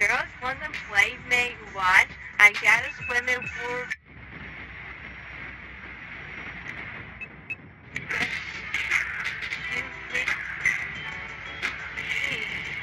girls wanna play me what? I got a swimming pool.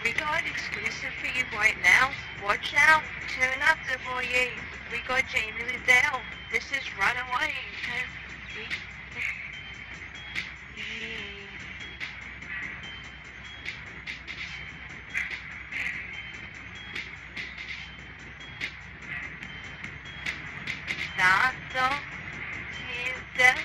We got exclusive for you right now. Watch out, turn up the foyer. We got Jamie Lidell. This is Runaway. Not so tender.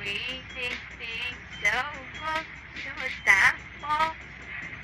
We think things over to a stop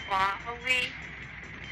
while we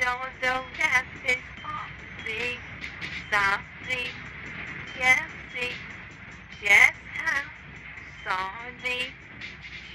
don't know that it's something, something, yes, see, how sorry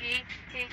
is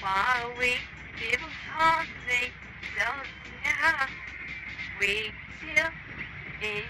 while we give something, don't yeah, we still in